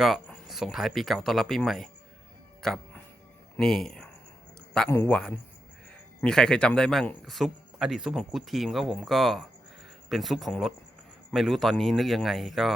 ก็ส่งท้ายปีเก่าต้อนรับปีใหม่ กับนี่ตะหมูหวาน มีใครเคยจำได้บ้างซุปอดีตซุปของกู๊ดทีมก็ผมก็เป็นซุปของรถ ไม่รู้ตอนนี้นึกยังไงก็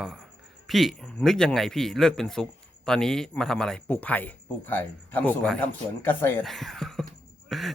พี่นึกยังไงพี่เลิกเป็นซุป ตอนนี้มาทำอะไรปลูกไผ่ ปลูกไผ่ปลูกทำสวนไผ่ทำสวนเกษตร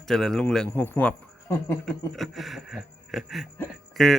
เจริญรุ่งเรืองหวบหวบคือ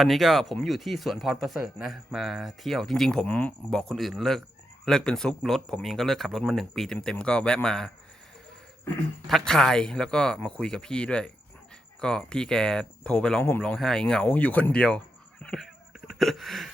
ตอนนี้ก็ผมอยู่ที่สวนพรประเสริฐนะมาเที่ยวจริง ๆ ผมบอกคนอื่นเลิกเลิกเป็นซุปรถ ผมเองก็เลิกขับรถมาหนึ่งปีเต็มๆก็แวะมา ทักทายแล้วก็มาคุยกับพี่ด้วย ก็พี่แกโทรไปร้องห่มร้องไห้เหงาอยู่คนเดียว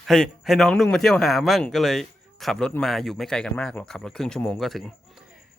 ให้ให้น้องนุ่งมาเที่ยวหามั่งก็เลยขับรถมาอยู่ไม่ไกลกันมากหรอกขับรถครึ่งชั่วโมงก็ถึง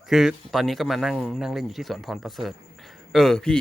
คือตอนนี้ก็มานั่งนั่งเล่นอยู่ที่สวนพรประเสริฐ เออพี่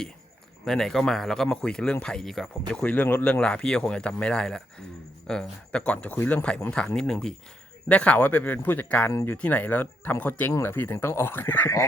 ไหนๆก็มาแล้วก็มาคุยกันเรื่องไผ่ดีกว่าผมจะคุยเรื่องรถเรื่องลาพี่ก็คงจะจำไม่ได้ละอืมเออ แต่ก่อนจะคุยเรื่องไผ่ผมถามนิดนึงพี่ ได้ข่าวว่าไปเป็นผู้จัดการอยู่ที่ไหนแล้วทำเขาเจ๊งเหรอพี่ถึงต้องออก อ๋อ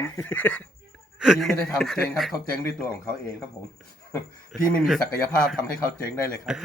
พี่ไม่ได้ทำเจ๊งครับเขาเจ๊งด้วยตัวของเขาเองครับผม พี่ไม่มีศักยภาพทำให้เขาเจ๊งได้เลยครับ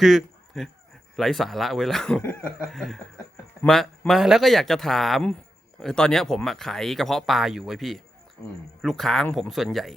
คือไร้สาระไว้แล้วมามาแล้วก็อยากจะถามเออตอนเนี้ยผมอะขายกระเพาะปลาอยู่ไว้ยพี่ อืมลูกค้าของผมส่วนใหญ่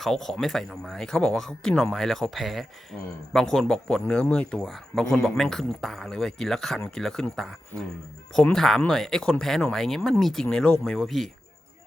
เขาขอไม่ใส่หน่อไม้เขาบอกว่าเขากินหน่อไม้แล้วเขาแพ้อืมบางคนบอกปวดเนื้อเมื่อยตัว บางคนบอกอืมแม่งขึ้นตาเลยเว้ยกินแล้วคันกินแล้วขึ้นตาอืมผมถามหน่อยไอ้คนแพ้หน่อไม้อย่างเงี้ยมันมีจริงในโลกไหมวะพี่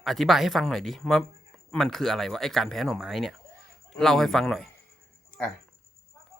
อธิบายให้ฟังหน่อยดิว่ามันคืออะไรวะไอ้การแพ้หน่อไม้เนี่ยเล่าให้ฟังหน่อยอะ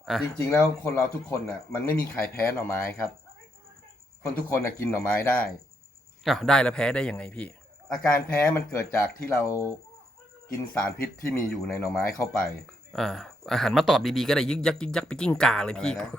อะจริงๆแล้วคนเราทุกคนน่ะ มันไม่มีใครแพ้หน่อไม้ครับ คนทุกคนน่ะกินหน่อไม้ได้อ้าวได้แล้วแพ้ได้ยังไงพี่ อาการแพ้มันเกิดจากที่เรา กินสารพิษที่มีอยู่ในหน่อไม้เข้าไปอ่าอาหารมาตอบดีๆก็ได้ยึกยักยึกยักไปกิ้งกาเลยพี่ อะไรนะ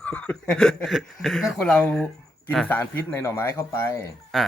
ถ้าคนเรากินอะ สารพิษในหน่อไม้เข้าไป อ่า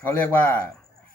เขาเรียกว่า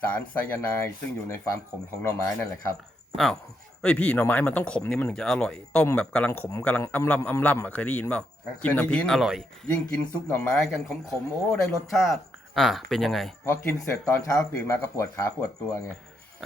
สารไซยาไนด์ซึ่งอยู่ในความขมของหน่อไม้นั่นแหละครับ อ้าวเฮ้ยพี่หน่อไม้มันต้องขมนี่มันถึงจะอร่อย ต้มแบบกำลังขมกำลังอ้ำล่ำอ้ำล่ำอะเคยได้ยินเปล่าอะจิ้มน้ำพริกเคยได้ยินอร่อย ยิ่งกินซุปหน่อไม้กันขมๆโอ้ได้รสชาติ อ่าเป็นยังไง พอกินเสร็จตอนเช้าตื่นมาก็ปวดขาปวดตัวไง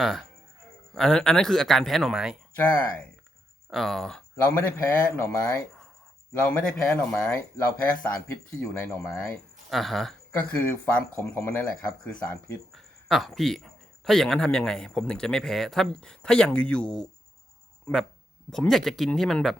อ่า อันนั้นอันนั้นคืออาการแพ้หน่อไม้ใช่ อ๋อเราไม่ได้แพ้หน่อไม้ เราไม่ได้แพ้หน่อไม้ เราแพ้สารพิษที่อยู่ในหน่อไม้ อ่าฮะก็คือความขมของมันนั่นแหละครับ คือสารพิษ อ้าวพี่ ถ้าอย่างนั้นทำยังไง ผมถึงจะไม่แพ้ ถ้าถ้าอย่างอยู่ๆแบบผมอยากจะกินที่มันแบบ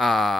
อ่า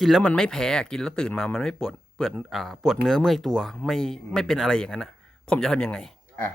กินแล้วมันไม่แพ้อะกินแล้วตื่นมามันไม่ปวดปวดอ่า ปวดเนื้อเมื่อยตัวไม่ไม่เป็นอะไรอย่างนั้นอะ ผมจะทำยังไง อะ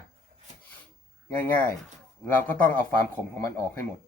ง่ายๆ เราก็ต้องเอาความขมของมันออกให้หมด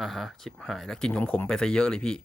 อ่าฮะชิบหายแล้วกินขมๆไปซะเยอะเลยพี่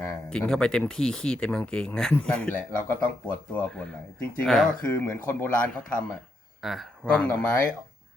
อ่ากินเข้าไปเต็มที่ขี้เต็มกางเกงงั้น นั่นแหละ เราก็ต้องปวดตัวปวดไหล่จริง ๆ อ่า แล้วก็คือเหมือนคนโบราณเขาทำอะ อะต้มหน่อไม้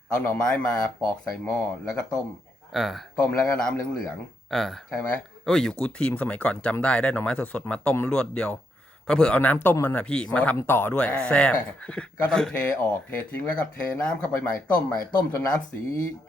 เอาหน่อไม้มาปอกใส่หม้อแล้วก็ต้ม อ่าต้มแล้วก็น้ำเหลืองอ่าๆใช่ไหมโอ้ยอยู่กู๊ดทีมสมัยก่อนจำได้ได้หน่อไม้สดๆมาต้มรวดเดียว เผื่อๆเอาน้ำต้มมันอะพี่มาทำต่อด้วยแซ่บก็ต้องเทออกเททิ้งแล้วก็เทน้ำเข้าไปใหม่ต้มใหม่ต้มจนน้ำสี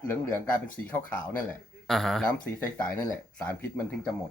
เหลืองๆกลายเป็นสีขาวๆนั่นแหละอ่าฮะน้ำสีใสๆนั่นแหละ สารพิษมันถึงจะหมด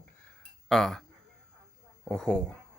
อ่าโอ้โห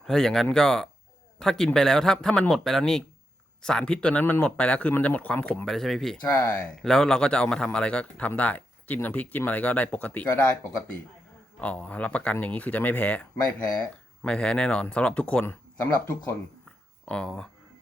ถ้าอย่างนั้นก็ถ้ากินไปแล้วถ้าถ้ามันหมดไปแล้วนี่สารพิษตัวนั้นมันหมดไปแล้วคือมันจะหมดความขมไปแล้วใช่ไหมพี่ ใช่ แล้วเราก็จะเอามาทำอะไรก็ทำได้ จิ้มน้ำพริกจิ้มอะไรก็ได้ปกติ ก็ได้ปกติ อ๋อรับประกันอย่างนี้คือจะไม่แพ้ ไม่แพ้ ไม่แพ้แน่นอนสำหรับทุกคนสำหรับทุกคน อ๋อ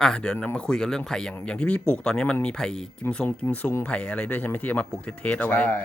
อะเดี๋ยวมาคุยกันเรื่องไผ่อย่างอย่างที่พี่ปลูกตอนนี้มันมีไผ่กิมซุงกิมซุงไผ่อะไรด้วยใช่ไหมที่เอามาปลูกเทสๆเอาไว้ ใช่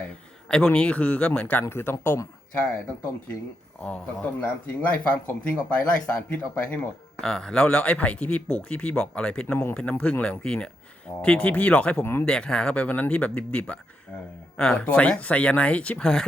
ไอ้พวกนี้คือก็เหมือนกันคือต้องต้มใช่ ต้องต้มทิ้ง อ๋อต้องต้มน้ำทิ้ง ไล่ความขมทิ้งออกไป ไล่สารพิษออกไปให้หมด อ่าแล้วแล้วไอ้ไผ่ที่พี่ปลูกที่พี่บอกอะไรเพชรน้ำมงเพชรน้ำผึ้งอะไรของพี่เนี่ยอ๋อ ที่ที่พี่หลอกให้ผมแดกหาเข้าไปวันนั้นที่แบบดิบๆอะเอออ่าปวดตัวใส่ไหมใส่ยาไนท์ชิบหาย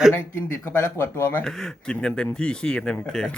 วันนั้นกินดิบเข้าไปแล้วปวดตัวไหม กินกันเต็มที่ขี้กันเต็มเกง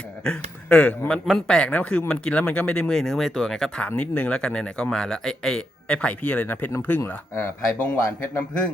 เออ มันมันแปลกนะคือมันกินแล้วมันก็ไม่ได้เมื่อยเนื้อเมื่อยตัวไงก็ถามนิดนึงแล้วกันไหนๆก็มาแล้วไอ้ไอ้ไอ้ไผ่พี่อะไรนะเพชรน้ำผึ้งเหรออ่าไผ่บงหวานเพชรน้ำผึ้ง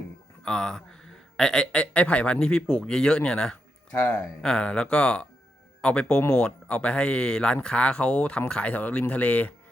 อ่าไอ้ไอ้ไอ้ไอ้ไผ่พันธุ์ที่พี่ปลูกเยอะๆเนี่ยนะใช่อ่า แล้วก็เอาไปโปรโมทเอาไปให้ร้านค้าเขาทำขายแถวริมทะเล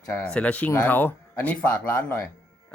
ใช่เสร็จแล้วชิ่งร้นเขา อันนี้ฝากร้านหน่อย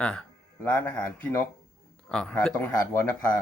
อ่าร้านอาหารพี่นก อ่าหาดตรงหาดวรรณภา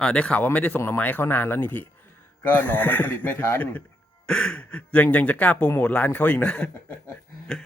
อ่าได้ข่าวว่าไม่ได้ส่งหน่อไม้เขานานแล้วนี่พี่ ก็หนอมันผลิตไม่ทัน ยังยังจะกล้าโปรโมทร้านเขาอีกนะ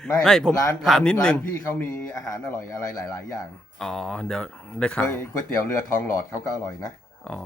ไม่ผมร้านถามนิดนึง ร้พี่เขามีอาหารอร่อยอะไรหลาย ๆ อย่างอ๋อเดี๋ยวได้ข่าวเฮ้ยก๋วยเตี๋ยวเรือทองหลอดเขาก็อร่อยนะอ๋อ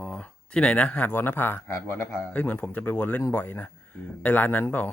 ที่ไหนนะ หาดวอนภาหาดวรรณภาเฮ้ยเหมือนผมจะไปวนเล่นบ่อยนะอืมไอ้ร้านนั้นเปล่า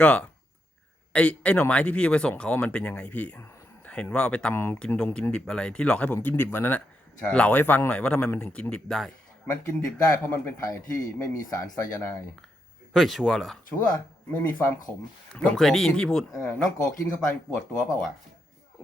ก็ ไอ้ไอ้หน่อไม้ที่พี่เอาไปส่งเขาอะมันเป็นยังไงพี่ เห็นว่าเอาไปตำกินดงกินดิบอะไร ที่หลอกให้ผมกินดิบวันนั้นอะใช่เล่าให้ฟังหน่อยว่าทำไมมันถึงกินดิบได้ มันกินดิบได้เพราะมันเป็นไผ่ที่ไม่มีสารไซยาไนด์เฮ้ยชัวร์เหรอ ชัวร์ไม่มีความขมผมเคยได้ยินพี่พูด เออน้องโกกินเข้าไปปวดตัวเปล่าวะ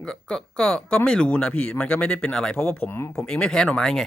ก็ก็ก็ก็ไม่รู้นะพี่ มันก็ไม่ได้เป็นอะไร เพราะว่าผมผมเองไม่แพ้หน่อไม้ไง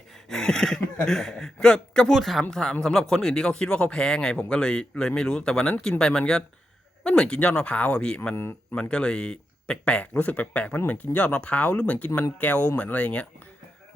ก็ก็พูดถามถามสำหรับคนอื่นที่เขาคิดว่าเขาแพ้ไง ผมก็เลยเลยไม่รู้แต่วันนั้นกินไปมันก็ มันเหมือนกินยอดมะพร้าวอะพี่มันมันก็เลยแปลกๆรู้สึกแปลกๆมันเหมือนกินยอดมะพร้าวหรือเหมือนกินมันแก้วเหมือนอะไรอย่างเงี้ย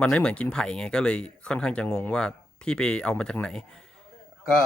มันไม่เหมือนกินไผ่ไงก็เลยค่อนข้างจะงงว่าพี่ไปเอามาจากไหน ก็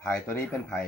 ไผ่ตัวนี้เป็นไผ่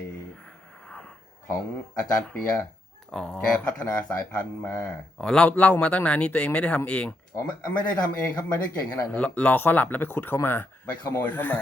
ของอาจารย์เปียอ๋อแกพัฒนาสายพันธุ์มาอ๋อเล่าเล่ามาตั้งนานนี่ตัวเองไม่ได้ทำเอง อ๋อไม่ไม่ได้ทำเองครับไม่ได้เก่งขนาดนั้นรอรอเขาหลับแล้วไปขุดเขามา ไปขโมยเข้ามา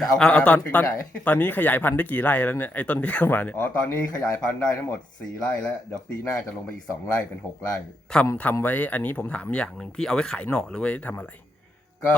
จะเอาเอาเอาปตลาอนไปถึงตอนไหนตอนนี้ขยายพันธุ์ได้กี่ไร่แล้วเนี่ยไอ้ต้นที่เข้ามาเนี่ยอ๋อตอนนี้ขยายพันธุ์ได้ทั้งหมดสี่ไร่แล้วเดี๋ยวปีหน้าจะลงไปอีกสองไร่เป็นหกไร่ทำทำไว้อันนี้ผมถามอย่างหนึ่งพี่เอาไว้ขายหน่อหรือไว้ทำอะไร ก็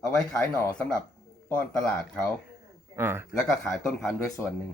เอาไว้ขายหน่อสำหรับป้อนตลาดเขาอ่า แล้วก็ขายต้นพันธุ์ด้วยส่วนหนึ่ง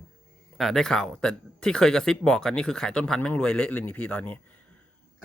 อ่าได้ข่าว แต่ที่เคยกระซิบบอกกันนี่คือขายต้นพันธุ์แม่งรวยเละเลยนี่พี่ตอนนี้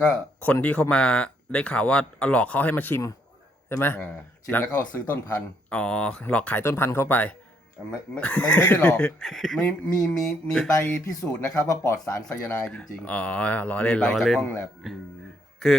ก็คนที่เขามาได้ข่าวว่าเอาหลอกเขาให้มาชิม ใช่ไหมอ่าชิมแล้วแล้วเขาซื้อต้นพันธุ์อ๋อหลอกขายต้นพันธุ์เข้าไปอะไม่ไม่ไม่ไม่ได้หรอกมีมีมีมีใบพิสูจน์นะครับ ว่าปลอดสารไซยาไนด์จริงอ๋อล้อๆเล่นมีใบล้อจากเล่นห้องแลบอืมคือ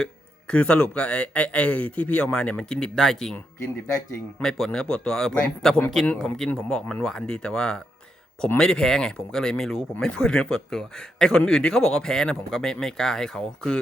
คือสรุปก็ไอ้ไอ้ไอ้ที่พี่เอามาเนี่ยมันกินดิบได้จริง กินดิบได้จริง ไม่ปวดเนื้อปวดตัวเออผไม่มปวดแต่ผมกินเนื้อปวดตัวผมกินผมบอกมันหวานดีแต่ว่า ผมไม่ได้แพ้ไง ผมก็เลยไม่รู้ ผมไม่ปวดเนื้อปวดตัวไอ้คนอื่นที่เขาบอกว่าแพ้นะผมก็ไม่ไม่กล้าให้เขาคือ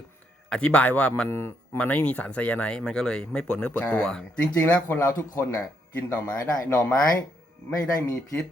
อธิบายว่ามันมันไม่มีสารไซยาไนด์มันก็เลยไม่ปวดเนื้อปวดตัว ใช่จริง ๆ แล้วคนเราทุกคนน่ะ กินหน่อไม้ได้ หน่อไม้ไม่ได้มีพิษ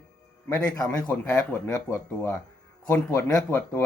ไม่ได้ทำให้คนแพ้ปวดเนื้อปวดตัว คนปวดเนื้อปวดตัว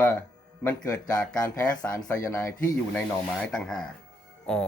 มันเกิดจากการแพ้สารไซยาไนด์ที่อยู่ในหน่อไม้ต่างหากอ๋อ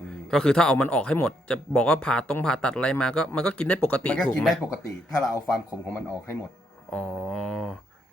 อืมก็คือถ้าเอามันออกให้หมด จะบอกว่าผ่าตรงผ่าตัดอะไรมาก็มันก็กินได้ปกติมันก็ถูกกินไหมได้ปกติ ถ้าเราเอาความขมของมันออกให้หมด อ๋อ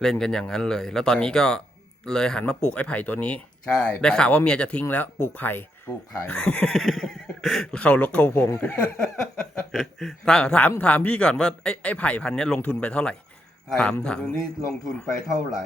เล่นกันอย่างนั้นเลย แล้วตอนนี้ก็ เลยหันมาปลูกไอ้ไผ่ตัวนี้ ใช่ได้ข่าวว่าเมียจะทิ้งแล้วปลูกไผ่ ปลูกไผ่ เข้าลกเข้าพงถามถามถามพี่ก่อนว่าไอ้ไอ้ไผ่พันธุ์เนี้ยลงทุนไปเท่าไหร่ไผ่ถามถามตัวนี้ลงทุนไปเท่าไหร่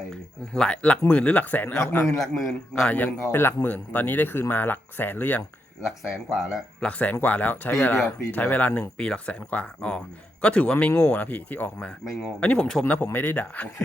หลายหลักหมื่นหรือหลักแสนหลักหมื่นหลักหมื่นอ่าหลักหยังมื่นพอเป็นหลักหมื่น ตอนนี้ได้คืนมาหลักแสนหรือยัง หลักแสนกว่าแล้ว หลักแสนกว่าแล้วใช้เวลาปีเดียวปีเดียว ใช้เวลาหนึ่งปีหลักแสนกว่าอ๋ออมก็ถือว่าไม่โง่นะพี่ที่ออกมา ไม่งงอันนี้ผมชมนะผมไม่ได้ด่า โอเค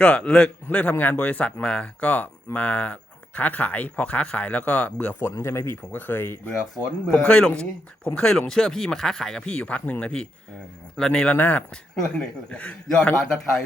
ก็เลิกเลิกทำงานบริษัทมาก็มาค้าขายพอค้าขายแล้วก็เบื่อฝนใช่ไหมพี่ผมก็เคย เบื่อฝนเบื่อผมเคยหลง นี้ผมเคยหลงเชื่อพี่มาค้าขายกับพี่อยู่พักหนึ่งนะพี่เออระเนระนาด แล้วเนี่ยยอดทั้ง บานตะไทย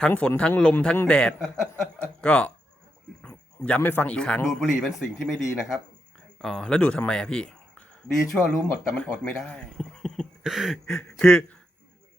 ทั้งฝนทั้งลมทั้งแดด ก็ ย้ำให้ฟังอีกครั้ง ดูดบุหรี่เป็นสิ่งที่ไม่ดีนะครับ อ๋อ แล้วดูทำไมอะพี่ ดีชั่วรู้หมดแต่มันอดไม่ได้ คือ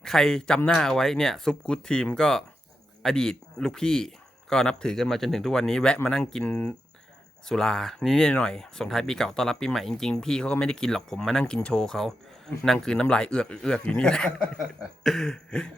ใครจำหน้าเอาไว้เนี่ยซุปกู๊ดทีมก็อดีตลูกพี่ก็นับถือกันมาจนถึงทุกวันนี้แวะมานั่งกินสุรานี่หน่อยๆส่งท้ายปีเก่าต้อนรับปีใหม่จริงๆพี่เขาก็ไม่ได้กินหรอกผมมานั่งกินโชว์เขานั่งคืนน้ำลายเอือกเอือกอยู่นี่แหละ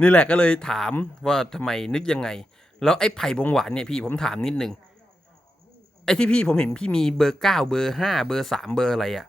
นี่แหละก็เลยถามว่าทำไมนึกยังไง แล้วไอ้ไผ่บงหวานเนี่ยพี่ผมถามนิดนึง ไอ้ที่พี่ผมเห็นพี่มีเบอร์เก้าเบอร์ห้าเบอร์สามเบอร์อะไรอะ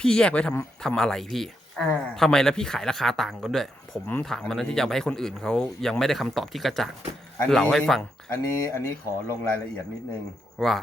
พี่แยกไว้ทำทำอะไรพี่อ่าทำไมแล้วพี่ขายราคาต่างกันด้วย ผมถามมันนั้นที่จะเอาไปให้คนอื่นเขายังไม่ได้คำตอบที่กระจ่างอันนี้เล่าให้ฟัง อันนี้อันนี้ขอลงรายละเอียดนิดนึง ว่า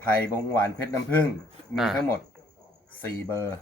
ไผ่บงหวานเพชรน้ำผึ้งมีอ่าทั้งหมดสี่เบอร์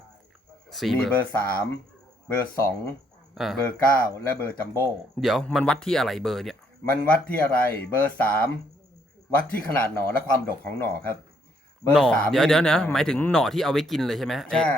สี่มีเบเบออร์ร์สามเบอร์สองอ่าเบอร์เก้าและเบอร์จัมโบ้เดี๋ยวมันวัดที่อะไรเบอร์เนี่ย มันวัดที่อะไรเบอร์สาม วัดที่ขนาดหน่อและความดกของหน่อครับเบอหน่อร์สามเดี๋ยวเดี๋ยวนะอ่หมายถึงหน่อที่เอาไว้กินเลยใช่ไหมไอ้ใช่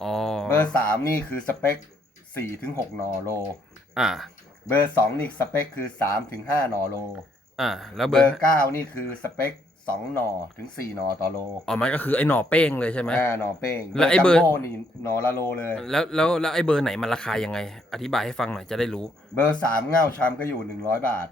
อ๋อเบอร์สามนี่คือสเปคสี่ถึงหกหน่อโล อ่า เบอร์สองนี่สเปคคือสามถึงห้าหน่อโล อ่า แล้วเบเบออร์ร์เก้านี่คือสเปคสองหน่อถึงสี่หน่อต่อโลอ๋อมันก็คือไอ้หน่อเป้งเลยใช่ไหมอ่าหน่อเป้งแล้วไอ้เบอร์จัมโบ้นี่หน่อละโลเลย แล้วแล้วแล้วไอ้เบอร์ไหนมันราคายังไง อธิบายให้ฟังหน่อยจะได้รู้ เบอร์สามเง่าชามก็อยู่หนึ่งร้อยบาท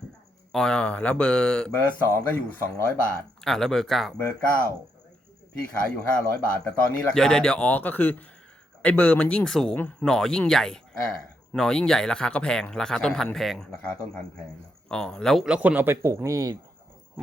อ๋อแล้วเบอร์ เบอร์สองก็อยู่สองร้อยบาท อ่าแล้วเบอร์เก้าเบอร์เก้าพี่ขายอยู่ห้าร้อยบาท แต่ตอนนี้ราคาเดี๋ยวเดี๋ยวเดี๋ยวอ๋อก็คือ ไอ้เบอร์มันยิ่งสูง หน่อยิ่งใหญ่ อ่าหน่อยิ่งใหญ่ราคาก็แพง ราคาต้นพันธุ์แพง ราคาต้นพันธุ์แพง อ๋อแล้วแล้วคนเอาไปปลูกนี่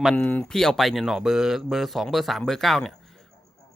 มันพี่เอาไปเนี่ยหน่อเบอร์เบอร์สองเบอร์สามเบอร์เก้าเนี่ย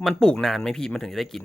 มันปลูกนานไหมพี่มันถึงจะได้กิน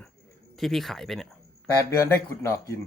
ที่พี่ขายไปเนี่ยแปดเดือนได้ขุดหน่อกิน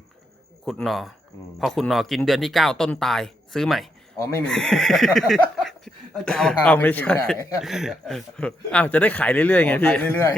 ขุดหน่ออืมพอขุดหน่อกินเดือนที่เก้าต้นตายซื้อใหม่ อ๋อไม่มี จะเอาหาเอาไปไม่ถึงใช่ไหนอ้าวจะได้ขายเรื่อยๆไงพี่ขายเรื่อย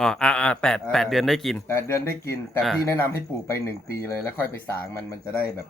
อ๋ออ่าอ่าแปดแปดเออเดือนได้กิน ๆ แต่เดือนได้กิน แต่อ่า พี่แนะนำให้ปลูกไปหนึ่งปีเลย แล้วค่อยไปสางมันมันจะได้แบบ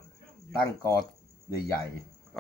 ตั้งกอใหญ่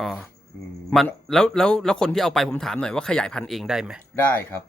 อ๋อๆอืมันแล้วแล้วแล้วคนที่เอาไปผมถามหน่อยว่าขยายพันธุ์เองได้ไหมได้ครับ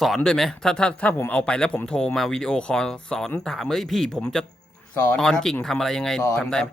สอนด้วยไหมถ้าถ้าถ้าผมเอาไปแล้วผมโทรมาวิดีโอคอลสอนถามเอ้ยพี่ผมจะสอนตอนครับ กิ่งทำอะไรยังไงสอนทำได้คไหรัมบ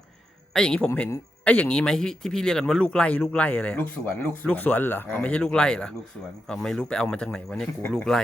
ไอ้อย่างนี้ผมเห็น ไอ้อย่างนี้ไหมที่ที่พี่เรียกกันว่าลูกไล่ลูกไล่อะไรอะลูกสวนลูกลูกสวนเหรออ๋อไม่ใช่ลูกไล่เหรอลูกสวนอ๋อไม่รู้ไปเอามาจากไหนวะเนี่ยกูลูกไล่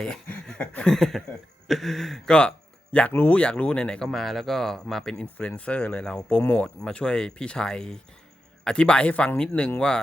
ก็อยากรู้อยากรู้ไหนๆก็มา แล้วก็มาเป็นอินฟลูเอนเซอร์เลยเราโปรโมทมาช่วยพี่ชายอธิบายให้ฟังนิดนึงว่า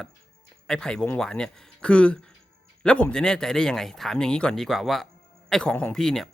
ไอ้ไผ่วงหวานเนี่ย คือ แล้วผมจะแน่ใจได้ยังไง ถามอย่างนี้ก่อนดีกว่าว่า ไอ้ของของพี่เนี่ย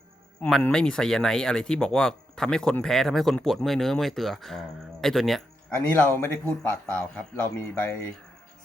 มันไม่มีไซยาไนด์อะไรที่บอกว่าทำให้คนแพ้ทำให้คนปวดเมื่อยเนื้อเมื่อยเตือ อ๋อไอ้ตัวเนี้ย อันนี้เราไม่ได้พูดปากเปล่าครับ เรามีใบ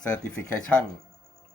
certification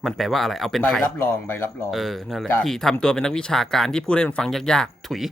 มันแปลว่าอะไรเอาเป็นใบไทยรับรองใบรับรอง เออนั่นแหละจาก ที่ทำตัวเป็นนักวิชาการที่พูดให้มันฟังยากๆ ถุย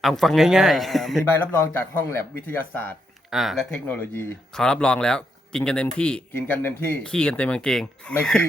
เอาฟังง่าย อ่มีใบรับรองจากห้องแลบวิทยาศาสตร์ ๆ อ่าและเทคโนโลยี เขารับรองแล้ว กินกันเต็มที่ กินกันเต็มที่ขี้กันเต็มกางเกงไม่ขี้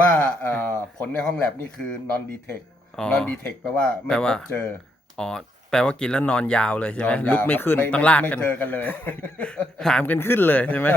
ว่าเอ่อผลในห้องแลบนี่คือ non detect อ๋อ non detect แปลว่าไม่แปลพว่า บเจอ อ๋อ แปลว่ากินแล้วนอนยาวเลยใช่ไหมนอนยาวลุกไม่ขึ้นครับต้องลากกันไม่เจอกันเลย หามกันขึ้นเลยใช่ไหม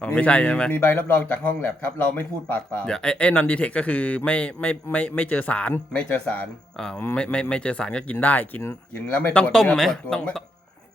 อ๋อไม่ใช่ใช่ไหมมีใบรับรองจากห้องแลบครับ เราไม่พูดปากเปล่าเดี๋ยวไอ้ไอ้นอนดีเทคก็คือไม่ไม่ไม่ไม่เจอสาร ไม่เจอสารอ่าไม่ไม่ไม่เจอสารก็กินได้กินกินแล้วไม่ต้องปวดต้มเนื้ไหมปวดตัวต้องไม่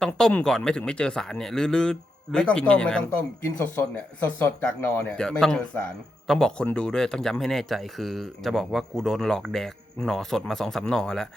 ต้องต้มก่อนไม่ถึงไม่เจอสารเนี่ยหรือหรือหรืไม่อต้องกินต้กัมนอย่าไม่งต้นั้อนงต้มกินสดๆเนี่ยสดๆจากนอเนี่ยเดี๋ยวไม่ต้องเจอสาร ต้องบอกคนดูด้วยต้องย้ำให้แน่ใจคือ จะบอกว่ากูโดนหลอกแดกหน่อสดมาสองสามหน่อแล้ว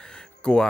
กลัว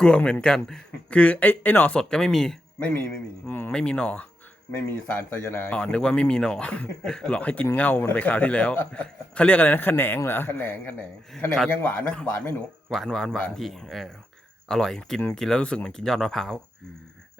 กลัวเหมือนกัน คือไอ้ไอ้หน่อสดก็ไม่มีไม่มีไม่มีอืมไม่มีหน่อไม่มีสารไซยาไนด์อ๋อนึกว่าไม่มีหน่อ หลอกให้กินเง่ามันไปคราวที่แล้วเขาเรียกอะไรนะขะแหนงเหรอ ขนงขนงขนงครับ ยังหวานไหมหวานไหมหนู หวานหวานหวานหวานพี่เอออร่อยกินกินแล้วรู้สึกเหมือนกินยอดมะพร้าว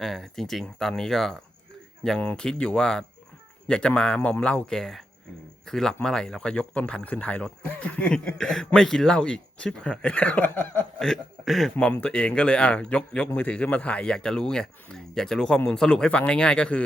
เออจริง ๆ ตอนนี้ก็ยังคิดอยู่ว่า อยากจะมามอมเหล้าแกอืม คือหลับเมื่อไหร่เราก็ยกต้นพันธุ์ขึ้นท้ายรถ ไม่กินเหล้าอีก ชิบหายแล้วมอมตัวเองก็เลยอะยกยกมือถือขึ้นมาถ่ายอยากจะรู้ไงอืมอยากจะรู้ข้อมูลสรุปให้ฟังง่าย ๆ ก็คือ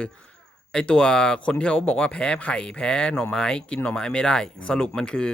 ไอตัวคนที่เขาบอกว่าแพ้ไผ่แพ้หน่อไม้กินหน่อไม้ไม่ได้ สรุปมันคือ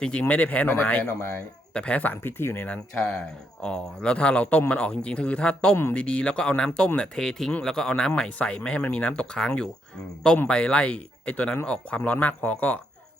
จริง ๆ ไม่ได้แพ้หน่อไม้ด้แพ้หน่อไม้ แต่แพ้สารพิษที่อยู่ในนั้น ใช่ อ๋อ แล้วถ้าเราต้มมันออกจริงๆ คือถ้าต้มดีๆ แล้วก็เอาน้ำต้มเนี่ยเททิ้ง แล้วก็เอาน้ำใหม่ใส่ไม่ให้มันมีน้ำตกค้างอยู่ อืม ต้มไปไล่ไอตัวนั้นออกความร้อนมากพอก็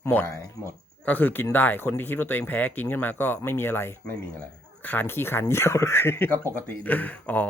หมด หายหมดก็คือกินได้ คนที่คิดว่าตัวเองแพ้กินขึ้นมาก็ไม่มีอะไร ไม่มีอะไร คานขี้คานเยี่ยวเลย ก็ปกติดีอ๋อ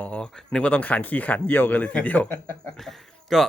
นึกว่าต้องคานขี้คานเยี่ยวกันเลยทีเดียว ก็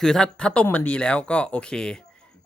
คือถ้าถ้าต้มมันดีแล้วก็โอเค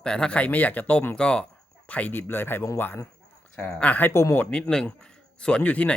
แต่ถ้าใครไม่อยากจะต้มก็ไผ่ดิบเลยไผ่บงหวาน ใช่อะให้โปรโมทนิดนึง สวนอยู่ที่ไหน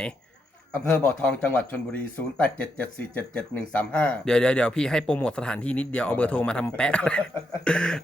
อำเภอบ่อทองจังหวัดชนบุรี 0877477135 เดี๋ยวเดี๋ยวเดี๋ยวพี่ให้โปรโมทสถานที่นิดเดียวเอาเบอร์โทรมาทำแปะ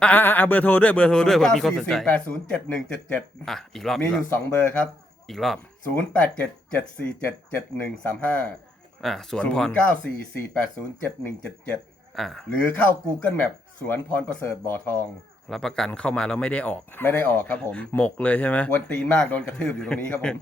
อะอะอะเบอร์โทรด้วยเบอร์โทรด้วยเผื่อมีคนสนใจ0944807177 อะอีกรอบมีอยู่ 2 เบอร์ครับ อีกรอบ0877477135 อะสวนพร0944807177 อะหรือเข้า Google Map สวนพรประเสริฐบ่อทอง รับประกันเข้ามาแล้วไม่ได้ออก ไม่ได้ออกครับผมหมกเลยใช่ไหมกวนตีนมากโดนกระทืบอยู่ตรงนี้ครับผม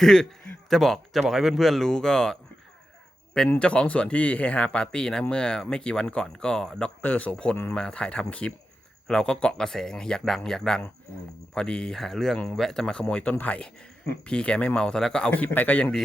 คือจะบอกจะบอกให้เพื่อนๆรู้ก็ เป็นเจ้าของสวนที่เฮฮาปาร์ตี้นะ เมื่อไม่กี่วันก่อนก็ดรโสพลมาถ่ายทำคลิป เราก็เกาะกระแสไงอยากดัง อยากดังอืมพอดีหาเรื่องแวะจะมาขโมยต้นไผ่ พี่แกไม่เมาซะแล้วก็เอาคลิปไปก็ยังดี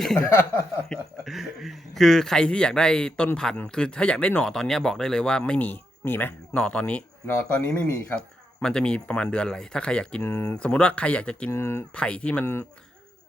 คือใครที่อยากได้ต้นพันธุ์ คือถ้าอยากได้หน่อตอนเนี้ยบอกได้เลยว่าไม่มี มีไหมหน่อตอนนี้ นอตอนนี้ไม่มีครับ มันจะมีประมาณเดือนอะไรถ้าใครอยากกิน สมมุติว่าใครอยากจะกินไผ่ที่มัน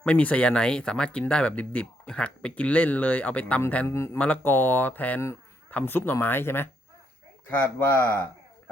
ไม่มีไซยาไนด์สามารถกินได้แบบดิบๆ หักไปกินเล่นเลย เอาไปตำแทนมะละกอแทนทำซุปหน่อไม้ใช่ไหมคาดว่า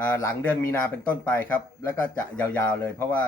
อ่าหลังเดือนมีนาเป็นต้นไปครับ แล้วก็จะยาวๆเลย เพราะว่า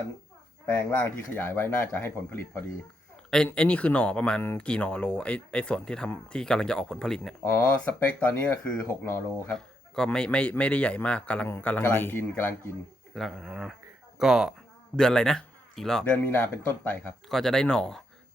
แปลงร่างที่ขยายไว้น่าจะให้ผลผลิตพอดี ไอ้ไอ้นี่คือหน่อประมาณกี่หน่อโลไอ้ไอ้ส่วนที่ทำที่กำลังจะออกผลผลิตเนี่ย อ๋อ สเปคตอนนี้ก็คือ 6 นอโลครับ ก็ไม่ไม่ไม่ได้ใหญ่มากกำลังกำลังกำลังดีกินกำลังกิน แล้วอ่าก็เดือนอะไรนะ อีกรอบ เดือนมีนาเป็นต้นไปครับ ก็จะได้หน่อ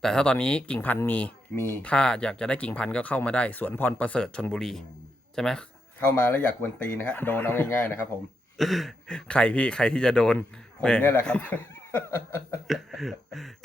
แต่ถ้าตอนนี้กิ่งพันธุ์มี มีถ้าอยากจะได้กิ่งพันธุ์ก็เข้ามาได้สวนพรประเสริฐชนบุรีใช่ไหม เข้ามาแล้วอยากกวนตีนนะฮะโดนเอาง่ายๆนะครับผม ใครพี่ใครที่จะโดน ผมเนี่ยแหละครับ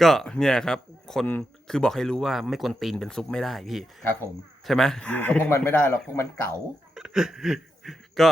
ก็เนี่ยครับ คนคือบอกให้รู้ว่าไม่กวนตีนเป็นซุปไม่ได้พี่ ครับผม ใช่ไหม อยู่กับพวกมันไม่ได้หรอกพวกมันเก๋า ก็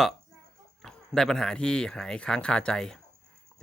ได้ปัญหาที่หายค้างคาใจ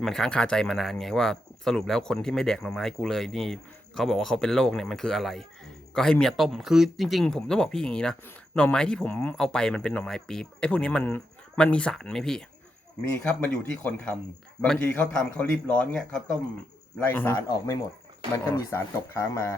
มันค้างคาใจมานานไงว่าสรุปแล้วคนที่ไม่แดกหน่อไม้กูเลยนี่เขาบอกว่าเขาเป็นโรคเนี่ยมันคืออะไร ก็ให้เมียต้ม คือจริง ๆ ผมต้องบอกพี่อย่างนี้นะหน่อไม้ที่ผมเอาไปมันเป็นหน่อไม้ปี๊บไอ้พวกนี้มันมันมีสารไหมพี่ มีครับมันอยู่ที่คนทำบางทีเขาทำเขารีบร้อนเงี้ยเขาต้มไล่อือฮึสารออกไม่หมด มันก็อ๋อมีสารตกค้างมา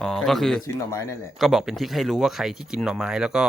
อ๋อก็คือยู่ในชิ้นหน่อไม้นั่นแหละก็บอกเป็นทริกให้รู้ว่าใครที่กินหน่อไม้แล้วก็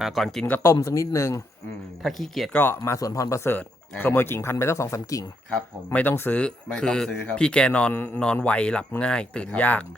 อ่าก่อนกินก็ต้มสักนิดนึง อืม ถ้าขี้เกียจก็มาสวนพรประเสริฐอ่า ขโมยกิ่งพันธุ์ไปสักสองสามกิ่ง ครับผม ไม่ต้องซื้อไม่ต้องซื้อครับ พี่แกนอนนอนไวหลับง่าย ตื่นครับยากผม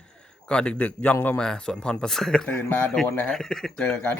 ก็ดึกๆ ย่องเข้ามาสวนพรประเสริฐ ตื่นมาโดนนะฮะ เจอกัน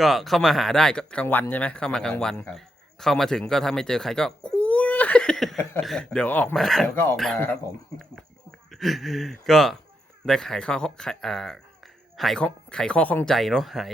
ก็เข้ามาหาได้ก็กลางวันใช่ไหมเข้ามากลางวัน ครับเข้ามาถึงก็ถ้าไม่เจอใครก็คูเดี๋ยวออกมา เดี๋ยวก็ออกมาครับผม ก็ได้ขายข้อขายอ่า หายข้อไขข้อข้องใจเนาะหาย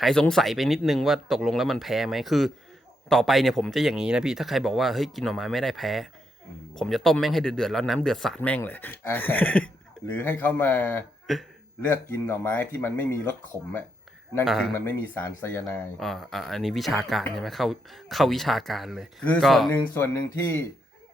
หายสงสัยไปนิดนึงว่าตกลงแล้วมันแพ้ไหมคือ ต่อไปเนี่ยผมจะอย่างนี้นะพี่ถ้าใครบอกว่าเฮ้ยกินหน่อไม้ไม่ได้แพ้อืมผมจะต้มแม่งให้เดือดๆแล้วน้ำเดือดสาดแม่งเลย อ่าหรือให้เขามาเลือกกินหน่อไม้ที่มันไม่มีรสขมอะนั่นอ่า คือมันไม่มีสารไซยาไนด์อ่าอ่าอันนี้วิชาการใช่ไหมเข้าเข้าวิชาการเลย คือก็ ส่วนหนึ่งส่วนหนึ่งที่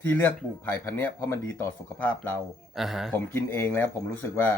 ที่เลือกปลูกไผ่พันธุ์เนี้ยเพราะมันดีต่อสุขภาพเรา อ่าฮะผมกินเองแล้วผมรู้สึกว่า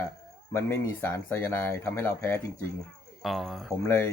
มันไม่มีสารไซยาไนด์ทำให้เราแพ้จริง อ๋อ ๆ ผมเลย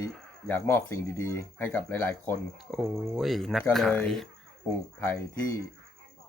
อยากมอบสิ่งดีๆ ให้กับหลายๆ คน โอ้ย นักก็เลขาย ยปลูกไผ่ที่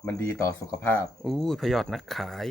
มันดีต่อสุขภาพ อู้ยพยอดนักขาย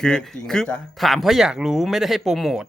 คือเรื่องจริงนะคือจ๊ะ ถามเพราะอยากรู้ไม่ได้ให้โปรโมท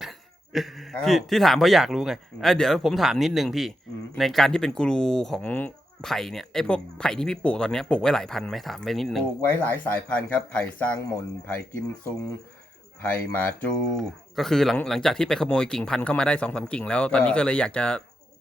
อ้าว ที่ที่ถามเพราะอยากรู้ไงอืมเอ้ยเดี๋ยวผมถามนิดนึงพี่ อืม ในการที่เป็นกูรูของไผ่เนี่ยไอ้พวกอืม ไผ่ที่พี่ปลูกตอนเนี้ยปลูกไว้หลายพันไหมถามไปนิดปนึง ลูกไว้หลายสายพันธุ์ครับ ไผ่สร้างมนไผ่กิมซุง ไผ่หมาจู ก็คือหลังหลังจากที่ไปขโมยกิ่งพันธุ์เข้ามาได้สองสามกิ่งแล้ว ตอนนี้ก็เลยอยากจะ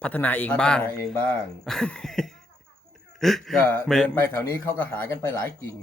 พัฒนาเองบ้างพัฒนเองบ้าง ก็ไม่เดินไปแถวนี้เขาก็หากันไปหลายกิ่ง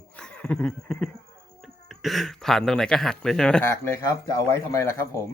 ผ่านตรงไหนก็หักเลยใช่ไหมหักเลยครับ จะเอาไว้ทำไมล่ะครับ ผม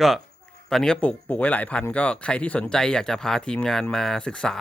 ก็ตอนนี้ก็ปลูกปลูกไว้หลายพันก็ใครที่สนใจอยากจะพาทีมงานมาศึกษา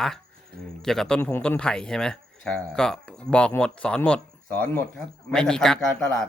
อืมเกี่ยวกับต้นพงต้นไผ่ใช่ไหมใช่ก็บอกหมดสอนหมด สอนหมดครับ ไม่มีแแต่กั๊กทำการตลาด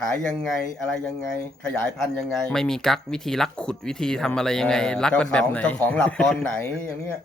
ขายยังไงอะไรยังไง ขยายพันธุ์ยังไงไม่มีกักวิธีลักขุดวิธีทำอะไรยังไง เออลักกันแบบไหนเจ้าของเจ้าของหลับตอนไหนอย่างเงี้ย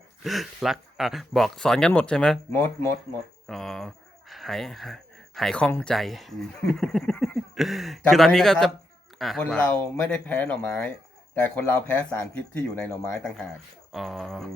ลักอะบอกสอนกันหมดใช่ไหมหมดหมดหมดอ๋อหายหายคล่องใจ อืม คือตอนนี้ก็จำไว้จะรับ อะคนว่เราไม่ได้แพ้หน่อไม้ แต่คนเราแพ้สารพิษที่อยู่ในหน่อไม้ต่างหากอ๋อ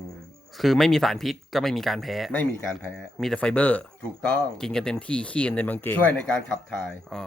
มคือไม่มีสารพิษก็ไม่มีการแพ้ ไม่มีการแพ้มีแต่ไฟเบอร์ ถูกต้องกินกันเต็มที่ขี้กันเต็มบางเกงช่วยในการขับถ่าย อ๋อ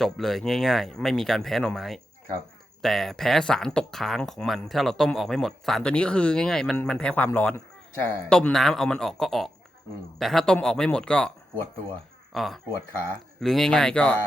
จบเลยง่าย ๆ ไม่มีการแพ้หน่อไม้ ครับ แต่แพ้สารตกค้างของมัน ถ้าเราต้มออกไม่หมดสารตัวนี้ก็คือง่ายๆ มันมันแพ้ความร้อน ใช่ต้มน้ำเอามันออกก็ออก อืมแต่ถ้าต้มออกไม่หมดก็ปวดตัว อ๋อปวดขาหรือง่าย ๆ ก็ คันตา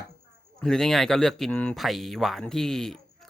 หรือง่ายๆ ก็เลือกกินไผ่หวานที่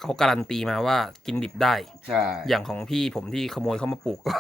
เขาการันตีมาว่ากินดิบได้ ใช่อย่างของพี่ผมที่ขโมยเข้ามาปลูกก็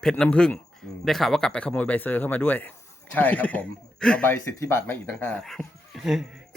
เพชรน้ำผึ้งอืมได้ข่าวว่ากลับไปขโมยใบเซอร์เข้ามาด้วย ใช่ครับผม เอาใบสิทธิบัตรมาอีกตั้งห้า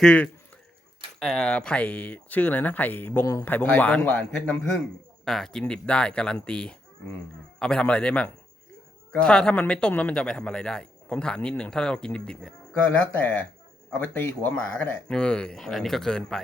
คือ เอ่อไผ่ชื่ออะไรนะไผ่บงไผ่บงไผ่หวาบนงหวานเพชรน้ำผึ้งอ่า กินดิบได้การันตี อืมเอาไปทำอะไรได้มั่งก็ถ้าถ้ามันไม่ต้มแล้วมันจะเอาไปทำอะไรได้ ผมถามนิดหนึ่งถ้าเรากินดิบๆเนี่ยก็แล้วแต่เอาไปตีหัวหมาก็ได้ เอ้ยอันนี้ก็เกินไป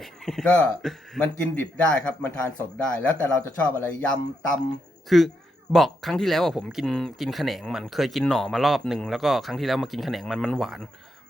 ก็มันกินดิบได้ครับมันทานสดได้ แล้วแต่เราจะชอบอะไรยำตำคือบอกครั้งที่แล้วอะผมกินกินแขนงมันเคยกินหน่อมารอบหนึ่งแล้วก็ครั้งที่แล้วมากินแขนงมันมันหวาน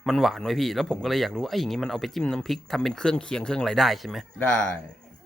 มันหวานไว้พี่ แล้วผมก็เลยอยากรู้ไอ้ยอย่างนี้มันเอาไปจิ้มน้ำพริกทำเป็นเครื่องเคียงเครื่องอะไรได้ใช่ไหมได้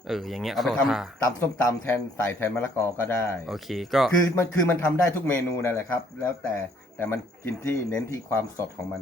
เอออย่างเงี้ยเอาไปเข้าทำท่าตำส้มตำแทนใส่แทนมะละกอก็ได้ โอเคก็คือมันคือมันทำได้ทุกเมนูนั่นแหละครับ แล้วแต่แต่มันกินที่เน้นที่ความสดของมัน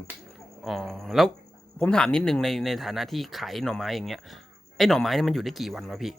อ๋อแล้วผมถามนิดนึงในในฐานะที่ขายหน่อไม้อย่างเงี้ยไอ้หน่อไม้เนี่ยมันอยู่ได้กี่วันวะพี่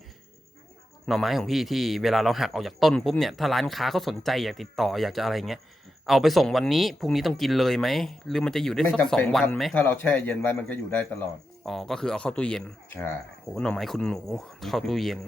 หน่อไม้ของพี่ที่เวลาเราหักออกจากต้นปุ๊บเนี่ยถ้าร้านค้าเขาสนใจอยากติดต่ออยากจะอะไรเงี้ย เอาไปส่งวันนี้พรุ่งนี้ต้องกินเลยไหมหรือมันจะอยู่ได้ไม่สักจำสอเป็นงวัคนรับไหมถ้าเราแช่เย็นไว้มันก็อยู่ได้ตลอด อ๋อก็คือเอาเข้าตู้เย็นใช่ โหหน่อไม้คุณหนู เข้าตู้เย็น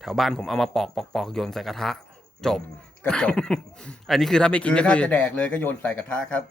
แถวบ้านผมเอามาปอกปอกปอกโยนใส่กระทะ จบอืมก็จบ อันนี้คือถ้าไม่กินคือก็ถ้าคือจะแดกเลยก็โยนใส่กระทะครับ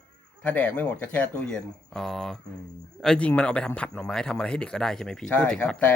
ถ้าแดกไม่หมดก็แช่ตู้เย็นอ๋ออืมเอ้ยจริงมันเอาไปทำผัดหน่อไม้ทำอะไรให้เด็กก็ได้ใช่ไหมพี่ใช่พูดถึงครับ ผัด แต่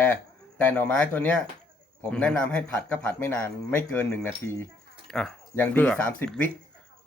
แต่หน่อไม้ตัวเนี้ย ผมอืม แนะนำให้ผัดก็ผัดไม่นาน ไม่เกินหนึ่งนาที อะ อย่างเพื่ดีอสามสิบวิ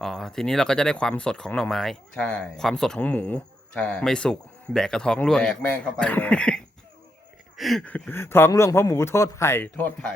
อ๋อทีนี้เราก็จะได้ความสดของหน่อไม้ ใช่ความสดของหมู ใช่ไม่สุกแดกกระท้องร่วงแดกแม่งเข้าไปเลย ท้องร่วงเพราะหมูโทษไผ่โทษไผ่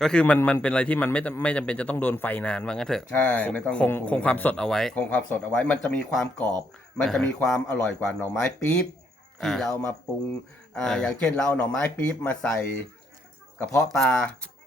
ก็คือมันมันเป็นอะไรที่มันไม่ไม่จำเป็นจะต้องโดนไฟนานว่างั้นเถอะใช่ไม่ต้องคงปรุคงความสดเอาไว้ คงความสดเอาไว้ มันจะมีความกรอบ มันจะอ่าฮะมีความอร่อยกว่าหน่อไม้ปี๊บที่อ่าเรามาปรุงอ่าอ่าอย่างเช่นเราเอาหน่อไม้ปี๊บมาใส่กระเพาะปลา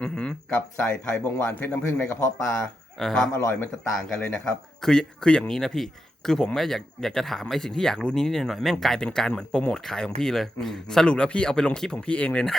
อือหือกับใส่ไผ่บงหวานเพชรน้ำผึ้งในกระเพาะปลา อ่าความฮะอร่อยมันจะต่างกันเลยนะครับ คือคืออย่างนี้นะพี่ คือผมก็อยากอยากจะถามไอ้สิ่งที่อยากรู้นิดๆหน่อยๆแม่งกลายเป็นการเหมือนโปรโมทขายของพี่เลย อืมสรุปแล้วพี่เอาไปลงคลิปของพี่เองเลยนะ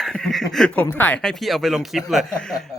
ผมถ่ายให้พี่เอาไปลงคลิปเลย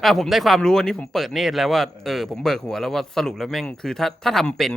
อะผมได้ความรู้วันนี้ผมเปิดเนตรแล้วว่าเออผมเบิกหัวแล้วว่าสรุปแล้วแม่งคือถ้าถ้าทำเป็น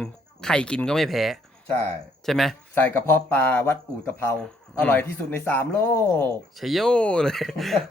ใครกินก็ไม่แพ้ ใช่ ใช่ไหมใส่กระเพาะปลาวัดอู่ตะเภาอร่อยที่สุดในสามโลก ชยโยเลย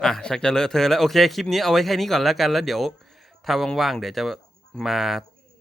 อะชักจะเลอะเธอะแล้วโอเคคลิปนี้เอาไว้แค่นี้ก่อนแล้วกันแล้วเดี๋ยว ถ้าว่างๆเดี๋ยวจะ มา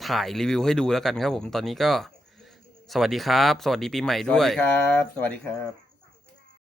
ถ่ายรีวิวให้ดูแล้วกันครับผมตอนนี้ก็สวัสดีครับ สวัสดีปีใหม่ด้วย สวัสดีครับ สวัสดีครับ